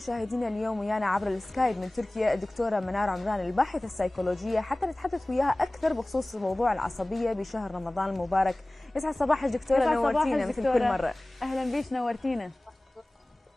مشاهدينا اليوم ويانا عبر السكايب من تركيا الدكتورة منار عمران الباحثة السيكولوجية حتى نتحدث وياها أكثر بخصوص موضوع العصبية بشهر رمضان المبارك. يسعد صباحك صباحك نورتينا مثل. كل مرة. أهلا بيش نورتينا.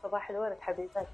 صباح الورد حبيبات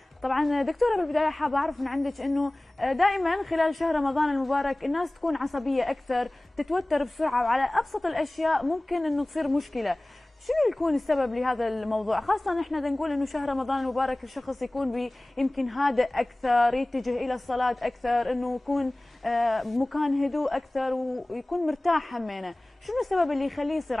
طبعا دكتورة بالبداية حابه أعرف من عندك إنه دائما خلال شهر رمضان المبارك الناس تكون عصبية أكثر تتوتر بسرعة وعلى أبسط الأشياء ممكن إنه تصير مشكلة. شنو يكون السبب لهذا الموضوع؟ خاصة إحنا نقول إنه شهر رمضان المبارك الشخص يكون يمكن هادئ أكثر يتجه إلى الصلاة أكثر إنه يكون آه، بمكان هدوء أكثر ويكون مرتاح همينه. شنو السبب اللي يخليه يصير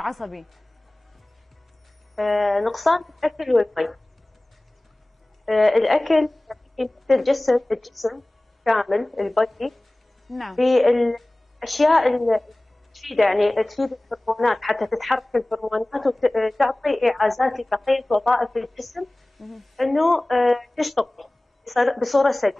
عصبي؟ آه، نقصان الأكل والمي. آه، الأكل يمثل الجسم الجسم كامل البودي نعم. بالاشياء المفيده يعني تفيد الهرمونات حتى تتحرك الهرمونات وتعطي إعازات لبقية وظائف الجسم. إنه آه، تشتغل بصر- بصورة سليمة.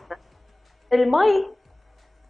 المي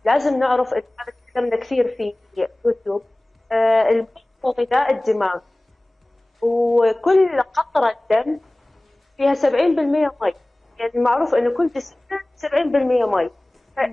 لازم نعرف هذا تكلمنا كثير في يوتيوب آه، المي هو غذاء الدماغ. وكل قطرة دم فيها 70% مي. يعني معروف إنه كل جسمنا 70% مي. ف-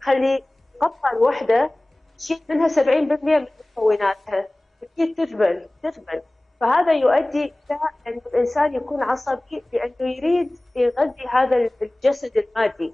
نخلي القطره الواحده نشيل منها 70% من مكوناتها. أكيد تذبل تذبل فهذا يؤدي إلى أن الإنسان يكون عصبي لأنه يريد يغذي هذا الجسد المادي.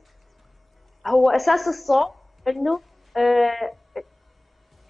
هو أساس الصوم أنه آه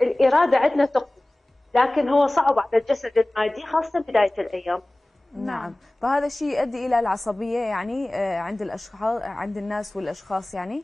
الإرادة عندنا تقوى لكن هو صعب على الجسد المادي خاصة بداية الأيام. نعم. فهذا الشيء يؤدي إلى العصبية يعني آه، عند الأشخاص عند الناس والأشخاص يعني؟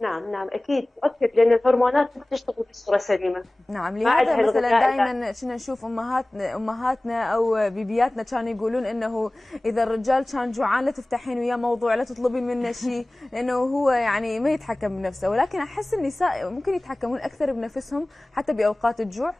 نعم نعم أكيد. مؤكد لأن الهرمونات ما تشتغل بصورة سليمة. نعم لهذا مثلا دائما كنا نشوف أمهاتنا أمهاتنا أو بيبياتنا كانوا يقولون إنه إذا الرجال كان جوعان لا تفتحين وياه موضوع لا تطلبين منه شيء لأنه هو يعني ما يتحكم بنفسه. ولكن أحس النساء ممكن يتحكمون أكثر بنفسهم حتى بأوقات الجوع.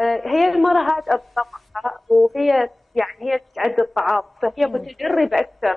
آه، هي المرأة هذا وهي يعني هي تعد الطعام فهي متدربة أكثر.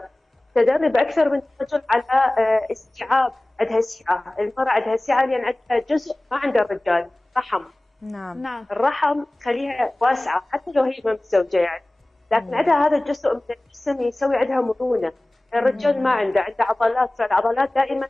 متدربة أكثر من الرجل على آه، استيعاب عندها سعة المرأة عندها سعة لأن عندها جزء ما عند الرجال رحم. نعم. نعم. الرحم خليها واسعة حتى لو هي ما متزوجة يعني. لكن عندها هذا الجزء من الجسم يسوي عندها مرونة. الرجال ما عنده عنده عضلات. فالعضلات دائما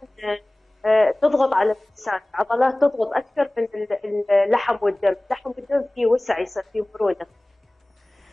آه، تضغط على الإنسان. العضلات تضغط أكثر من ال- اللحم والدم. اللحم والدم فيه وسع يصير فيه مرونة.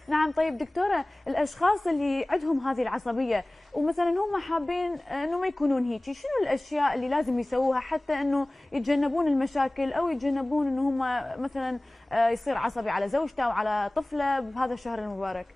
نعم طيب دكتورة الأشخاص اللي عندهم هذه العصبية ومثلا هم حابين أنه ما يكونون هيك شنو الأشياء اللي لازم يسووها حتى أنه يتجنبون المشاكل أو يتجنبون أنه هم مثلا آه، يصير عصبي على زوجته أو على طفله بهذا الشهر المبارك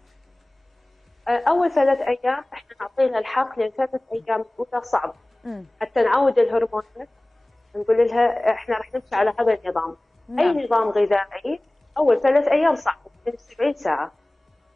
آه، أول ثلاث أيام إحنا نعطينا الحق لأن ثلاث أيام الأولى صعبة مم. حتى نعود الهرمونات نقول لها إحنا رح نمشي على هذا النظام نعم. أي نظام غذائي أول ثلاث أيام صعب من 70 ساعة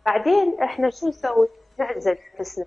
بعدين إحنا شو نسوي؟ نعزل نفسنا.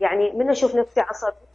يعني من أشوف نفسي عصبي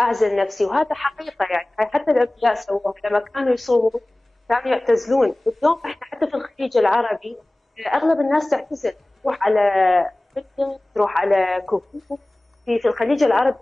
أعزل نفسي. وهذا حقيقة يعني. حتى الأنبياء سووها. لما كانوا يصوموا كانوا يعتزلون. واليوم إحنا حتى في الخليج العربي أغلب الناس تعتزل. تروح على تروح على كهوف في في الخليج العربي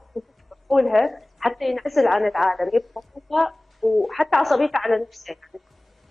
يقولها حتى ينعزل عن العالم. يبقى وحتى عصبيته على نفسه يعني.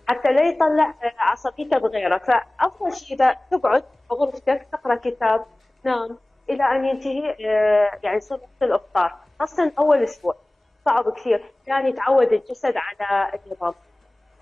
حتى لا يطلع عصبيته بغيره. فافضل شيء إذا تقعد بغرفتك تقرأ كتاب. تنام إلى أن ينتهي آه، يعني يصير وقت الإفطار. خاصة أول أسبوع. صعب كثير. يعني يتعود الجسد على النظام.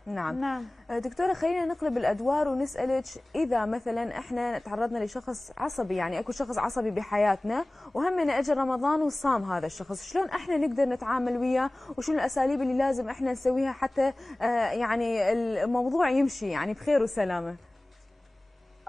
نعم. نعم. دكتورة خلينا نقلب الأدوار ونسألك إذا مثلا إحنا تعرضنا لشخص عصبي يعني أكو شخص عصبي بحياتنا وهمنا أجل رمضان وصام هذا الشخص. شلون إحنا نقدر نتعامل وياه؟ وشنو الأساليب اللي لازم إحنا نسويها حتى آه، يعني الموضوع يمشي يعني بخير وسلامة؟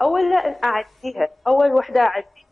أول لا أعديها أول وحدة أعدي.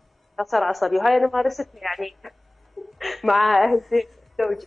صار عصبي وهاي أنا مارستها يعني مع أهل بيت زوجي.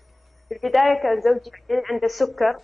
في البداية كان زوجي عنده سكر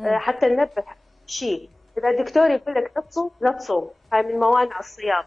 آه، حتى ننبه شيء. إذا الدكتور يقول لك لا تصوم لا تصوم. هاي من موانع الصيام.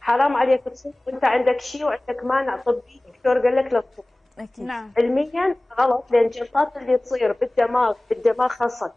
حرام عليك تصوم. وأنت عندك شيء وعندك مانع طبي. الدكتور قال لك لا تصوم. أكيد. نعم. علميا غلط لأن الجلطات اللي تصير بالدماغ بالدماغ خاصه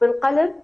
بالقلب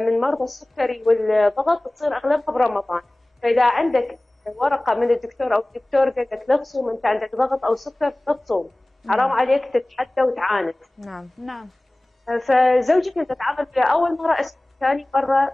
من مرضى السكري والضغط تصير أغلبها برمضان فإذا عندك ورقة من الدكتور أو الدكتور قال لك لا تصوم أنت عندك ضغط أو سكر لا تصوم. حرام عليك تتحدى وتعاند. نعم. نعم. آه، فزوجي كنت اتعامل فيها اول مرة اسمع ثاني مرة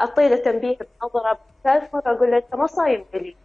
اعطي له تنبيه بنظرة ثالث مرة أقول له أنت ما صايم لي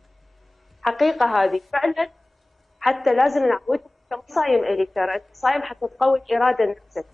حقيقة هذه. فعلا حتى لازم نعودهم أنت مو صايم إلي ترى. انت صايم حتى تقوي الاراده لنفسك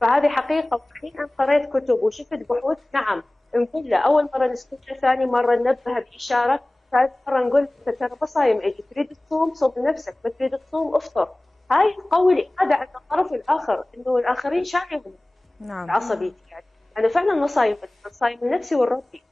فهذه حقيقة. وحين ان قريت كتب وشفت بحوث. نعم نقول له أول مرة نسكت ثاني مرة ننبهه بإشارة ثالث مرة نقول إنت ترى ما صايم الي تريد تصوم؟ صوم لنفسك ما تريد تصوم؟ افطر. هاي تقوي الاراده عند الطرف الآخر إنه الآخرين شايفهم نعم. عصبيتي يعني. أنا فعلا ما صايم أنا صايم لنفسي ولربي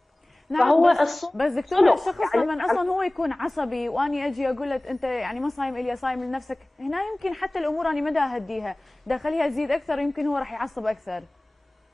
نعم فهو بس, بس دكتورة سلوك. الشخص يعني لما أصلا هو يكون عصبي وأني أجي أقول لك أنت يعني ما صايم الي صايم لنفسك. هنا يمكن حتى الأمور أني ما أهديها. دا اخليها تزيد أكثر يمكن هو راح يعصب أكثر.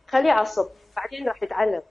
خليه يعصب بعدين راح يتعلم.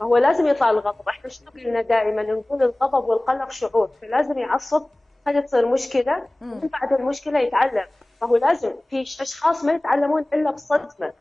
فهو لازم يطلع الغضب. إحنا شو قلنا دائما؟ نقول الغضب والقلق شعور. فلازم يعصب. هذه تصير مشكلة ومن بعد المشكلة يتعلم. فهو لازم في أشخاص ما يتعلمون إلا بصدمة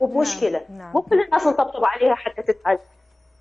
وبمشكلة. نعم. مو كل الناس نطبطب عليها حتى تتعلم.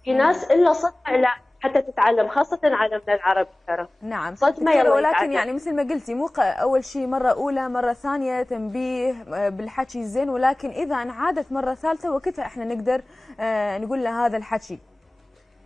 في ناس إلا صدمه لا حتى تتعلم خاصة عالمنا العربي ترى. نعم. صدمة يلا ولكن يتعلم. يعني مثل ما قلتي مو أول شيء مرة أولى مرة ثانية تنبيه آه، بالحكي زين ولكن إذا انعادت مرة ثالثة وقتها إحنا نقدر آه، نقول له هذا الحكي.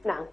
نعم.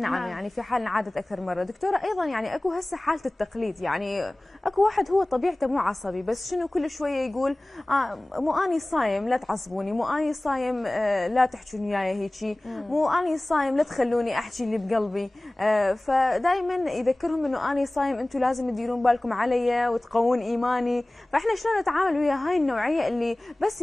نعم, نعم. يعني في حال انعادت أكثر مرة. دكتورة أيضا يعني أكو هسه حالة التقليد يعني أكو واحد هو طبيعته مو عصبي بس شنو كل شوية يقول آه مو أني صايم لا تعصبوني مو أني صايم آه لا تحجون وياي هيجي مو أني صايم لا تخلوني احكي اللي بقلبي. آه فدائما يذكرهم إنه أني صايم أنتم لازم تديرون بالكم علي وتقوون إيماني. فإحنا شلون نتعامل ويا هاي النوعية اللي بس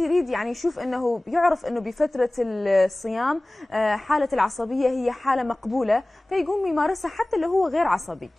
يريد يعني يشوف إنه يعرف إنه بفترة الصيام آه حالة العصبية هي حالة مقبولة فيقوم يمارسها حتى لو هو غير عصبي.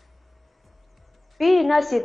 في ناس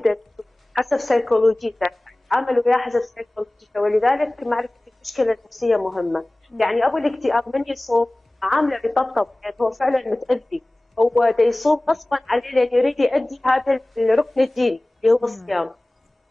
حسب سيكولوجيته عملوا وياه حسب سيكولوجيته ولذلك معرفة المشكلة النفسية مهمة. يعني أبو الاكتئاب من يصوم؟ عامله بيطبطب يعني هو فعلا متأذي. هو دا يصوم غصبا عليه لأن يريد يؤدي هذا الركن الديني اللي هو الصيام.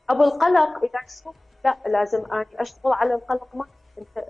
أبو القلق إذا يصوم لا لازم أنا أشتغل على القلق. ما أنت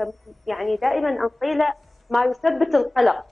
أنت يعني دائما أنطي له ما يثبت القلق.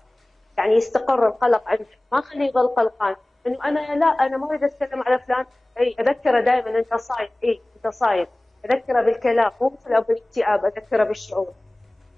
يعني يستقر القلق عنده ما اخليه يظل قلقان. إنه أنا لا أنا ما أريد أتكلم على فلان. أي أذكره دائما أنت صايم إي أنت صايم أذكره بالكلام مو مثل أبو الاكتئاب أذكره بالشعور.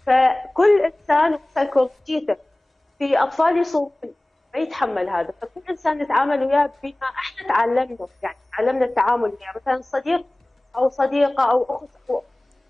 فكل إنسان وسيكولوجيته في أطفال يصومون ما يتحمل هذا. فكل إنسان نتعامل وياه بما إحنا تعلمنا. يعني تعلمنا التعامل وياه. مثلا صديق أو صديقة أو أخت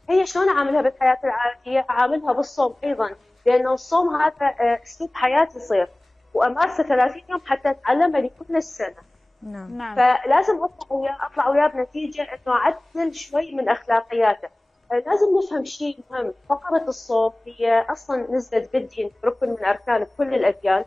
هي شلون اعاملها بالحياة العادية؟ اعاملها بالصوم أيضا. لأنه الصوم هذا آه، أسلوب حياة يصير. وامارسه 30 يوم حتى اتعلمه لكل السنة نعم. نعم. فلازم أطلع وياه أطلع وياه بنتيجة إنه أعدل شوي من أخلاقياته. آه، لازم نفهم شيء مهم. فقرة الصوم هي أصلا نزلت بالدين ركن من أركان كل الأديان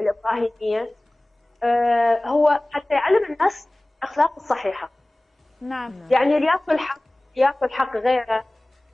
الإبراهيمية. آه، هو حتى يعلم الناس الأخلاق الصحيحة. نعم. يعني اللي يأكل حق يأكل حق غيره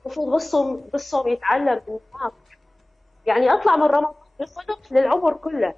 المفروض بالصوم بالصوم يتعلم النفاق يعني أطلع من رمضان بصدق للعمر كله.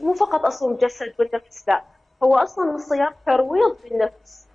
مو فقط أصوم جسد والنفس لا. هو أصلا الصيام ترويض للنفس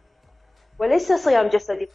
وليس صيام جسدي.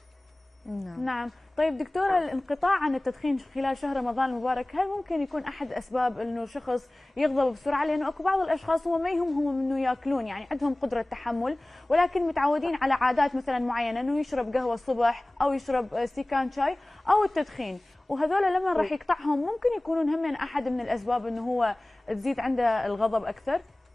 نعم. نعم. طيب دكتورة الانقطاع عن التدخين خلال شهر رمضان المبارك هل ممكن يكون أحد أسباب أنه شخص يغضب بسرعة؟ لأنه أكو بعض الأشخاص هم ما يهمهم أنه يأكلون يعني عندهم قدرة تحمل ولكن متعودين على عادات مثلا معينة أنه يشرب قهوة الصبح أو يشرب استيكان شاي أو التدخين. وهذول لما راح يقطعهم ممكن يكونون هم أحد من الأسباب أنه هو تزيد عنده الغضب أكثر؟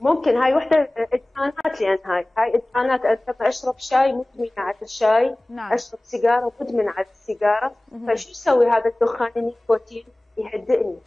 ممكن. هاي وحدة ادمانات لأن هاي هاي ادمانات لما أشرب شاي مدمنه على الشاي نعم. أشرب سيجارة مدمنه على السيجارة. فشو يسوي هذا الدخان؟ النيكوتين يهدئني.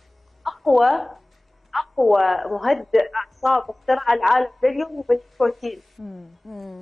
اقوى أقوى مهدئ أعصاب اخترع العالم لليوم هو النيكوتين.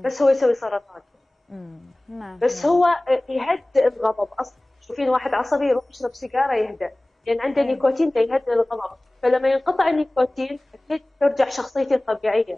بس هو يسوي سرطان. مم. نعم. بس هو يهدئ الغضب أصلا. تشوفين واحد عصبي يروح يشرب سيجارة يهدأ. لأن عنده أيوة. نيكوتين ده يهدئ الغضب فلما ينقطع النيكوتين أكيد ترجع شخصيتي الطبيعية.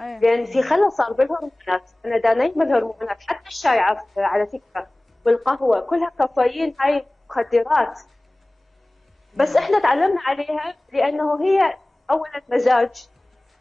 أيه. لأن في خلل صار بالهرمونات. أنا دا نايمه الهرمونات. حتى الشاي على فكرة. والقهوة. كلها كافيين. هاي مخدرات. بس إحنا تعلمنا عليها لأنه هي اولا مزاج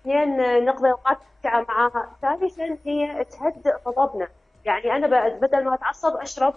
إثنين نقضي أوقات ممتعة معاها. ثالثا هي تهدئ غضبنا. يعني أنا بدل ما أتعصب أشرب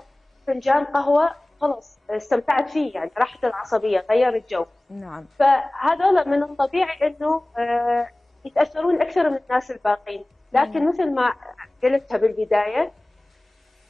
فنجان قهوة خلاص استمتعت فيه يعني راحت العصبية غير الجو. نعم. فهذول من الطبيعي إنه آه، يتأثرون أكثر من الناس الباقين. لكن مثل ما قلتها بالبداية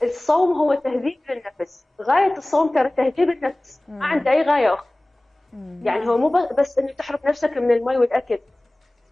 الصوم هو تهذيب للنفس. غاية الصوم ترى تهذيب النفس ما عنده أي غاية أخرى. مم. يعني هو مو بس إنه تحرم نفسك من المي والأكل.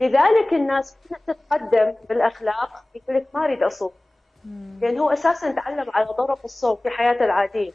لذلك الناس تتقدم بالأخلاق يقول لك ما أريد أصوم. لأن هو أساسا تعلم على ضرب الصوم في حياته العادية.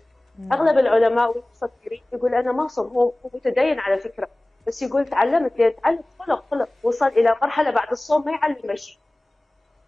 أغلب العلماء والمفكرين يقول أنا ما هو متدين على فكرة بس يقول تعلمت لأن تعلم خلق خلق وصل إلى مرحلة بعد الصوم ما يعلم شيء.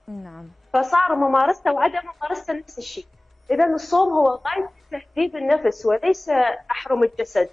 نعم. فصار ممارسته وعدم ممارسته نفس الشيء. اذا الصوم هو غاية تهذيب النفس وليس أحرم الجسد.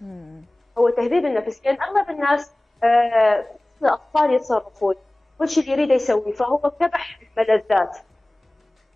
مم. هو تهذيب النفس لأن أغلب الناس آه، الأطفال يتصرفون. كل شيء يريده يسويه فهو كبح الملذات.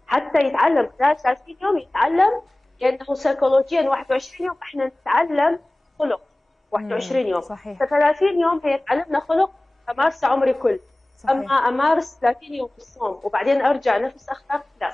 حتى يتعلم خلال 30 يوم يتعلم لأنه سيكولوجيا 21 يوم إحنا نتعلم خلق. 21 يوم. صحيح. ف 30 يوم هي تعلمنا خلق امارسه عمري كله صحيح. أما أمارس 30 يوم في الصوم وبعدين أرجع نفس اخلاق لا.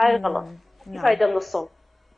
هاي غلط. في نعم. فائده من الصوم.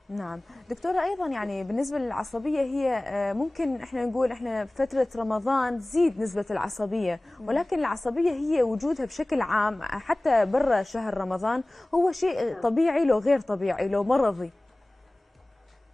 نعم. دكتورة أيضا يعني بالنسبة للعصبية هي آه، ممكن إحنا نقول إحنا فترة رمضان تزيد نسبة العصبية ولكن العصبية هي وجودها بشكل عام حتى برا شهر رمضان هو شيء طبيعي لو غير طبيعي لو مرضي.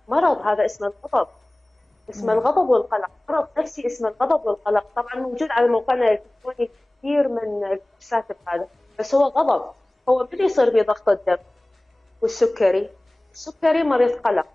مرض هذا اسمه الغضب. اسمه الغضب والقلق. مرض نفسي اسمه الغضب والقلق. طبعا موجود على موقعنا الالكتروني كثير من الكورسات هذا بس هو غضب. هو من يصير به ضغط الدم والسكري؟ السكري مريض قلق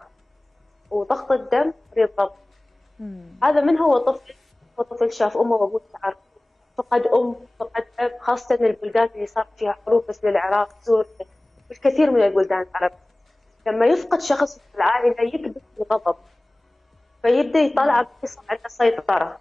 وضغط الدم مريض غضب. هذا من هو؟ طفل. هو طفل شاف أمه وأبوه تعرف فقد أم فقد أب خاصة البلدان اللي صار فيها حروب مثل العراق سوريا والكثير من البلدان العربية. لما يفقد شخص في العائلة يكبت الغضب فيبدأ يطلع بيصير عنده سيطرة.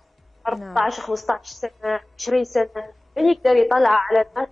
14 15 سنة 20 سنة من يقدر يطلع على الناس؟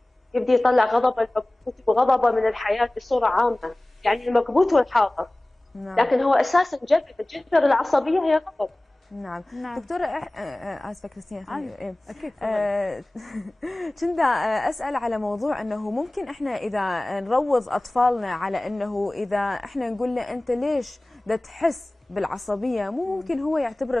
يبدأ يطلع غضبه المكبوت وغضبه من الحياة بصورة عامة يعني المكبوت والحاضر. نعم. لكن هو أساسا جذر جذر العصبية هي غضب. نعم نعم. دكتورة إح... آه، آه، آسفة كريستينا. إيه. أكيد آه، كنت آه، أسأل على موضوع إنه ممكن إحنا إذا نروض أطفالنا على إنه إذا إحنا نقول له أنت ليش دا تحس بالعصبية مو ممكن هو يعتبره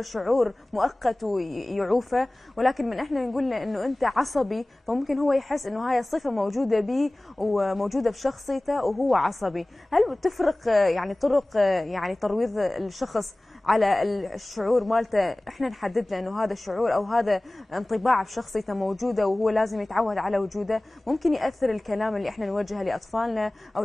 شعور مؤقت ويعوفه ولكن من إحنا نقول له إنه أنت عصبي فممكن هو يحس إنه هاي الصفه موجودة بي وموجودة بشخصيته وهو عصبي هل تفرق آه، يعني طرق آه، يعني ترويض الشخص على الشعور مالته. إحنا نحدد له إنه هذا الشعور أو هذا انطباع في شخصيته موجودة وهو لازم يتعود على وجوده. ممكن يأثر الكلام اللي إحنا نوجهه لأطفالنا أو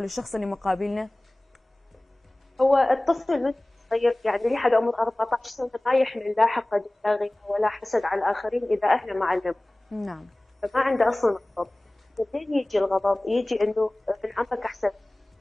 للشخص اللي مقابلنا؟ هو الطفل من صغير يعني لحد عمر 14 سنة ما يحمل لا حقد ولا غيرة ولا حسد على الآخرين إذا إحنا ما علمنا نعم. فما عنده أصلا غضب. منين يجي الغضب؟ يجي إنه ابن عمك أحسن.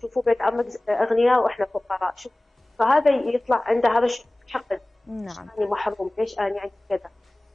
شوفوا بيت عمك أغنياء وإحنا فقراء. شوف فهذا يطلع عنده هذا الشيء حقد نعم أنا محروم ليش أنا عندي كذا؟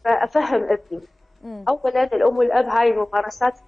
فأفهم ابني. مم. اولا الأم والأب هاي الممارسات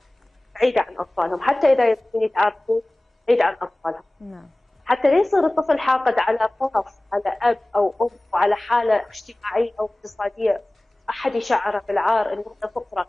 بعيدة عن أطفالهم. حتى إذا يبون يتعارفون بعيد عن أطفالهم. نعم. حتى لا يصير الطفل حاقد على طرف على أب أو أم وعلى حالة اجتماعية أو اقتصادية. أحد يشعره بالعار انه إحنا فقراء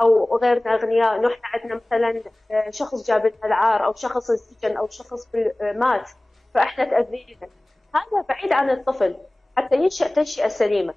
أو غيرنا أغنياء. انه إحنا عندنا مثلا آه، شخص جاب لنا العار أو شخص انسجن أو شخص آه، مات. فإحنا تأذينا. هذا بعيد عن الطفل. حتى ينشأ تنشئة سليمة.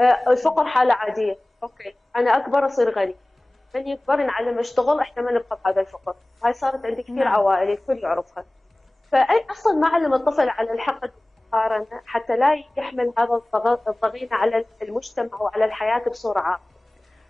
آه، الفقر حالة عادية. okay. أنا أكبر أصير غني. من يكبر نعلم اشتغل إحنا ما نبقى بهذا الفقر. هاي صارت عندي كثير نعم. عوائل الكل يعرفها. فأي أصلا ما علم الطفل على الحقد والمقارنه حتى لا يحمل هذا الضغينة على المجتمع وعلى الحياة بصورة عامة.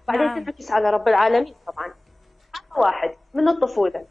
بعدين نعم. تنعكس على رب العالمين طبعا. هذا واحد من الطفولة.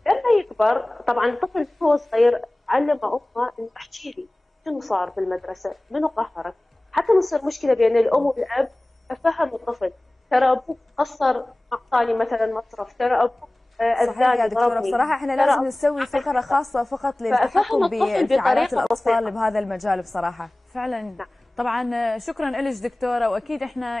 لما يكبر طبعا الطفل وهو صغير علم امه إنه أحكي لي شنو صار بالمدرسة؟ منو قهرك؟ حتى ما تصير مشكلة بين الأم والأب أفهم الطفل ترى أبوك قصر اعطاني مثلا مصرف ترى أبوك آه، صحيح يا ضربني بصراحة إحنا لازم أبوك نسوي كذا. خاصة فقط للتحكم بانفعالات بسيطة. بهذا المجال بصراحة فعلا نعم. طبعا شكرا لك دكتورة وأكيد إحنا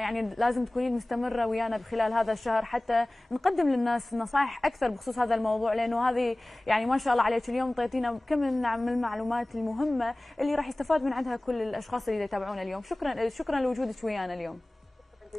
يعني لازم تكونين مستمرة ويانا بخلال هذا الشهر حتى نقدم للناس نصائح أكثر بخصوص هذا الموضوع لأنه هذه يعني ما شاء الله عليك اليوم طيتينا كم من المعلومات المهمة اللي راح يستفاد من عندها كل الأشخاص اللي يتابعونا اليوم. شكرا شكرا لوجودك ويانا اليوم.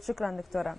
شكرا دكتورة.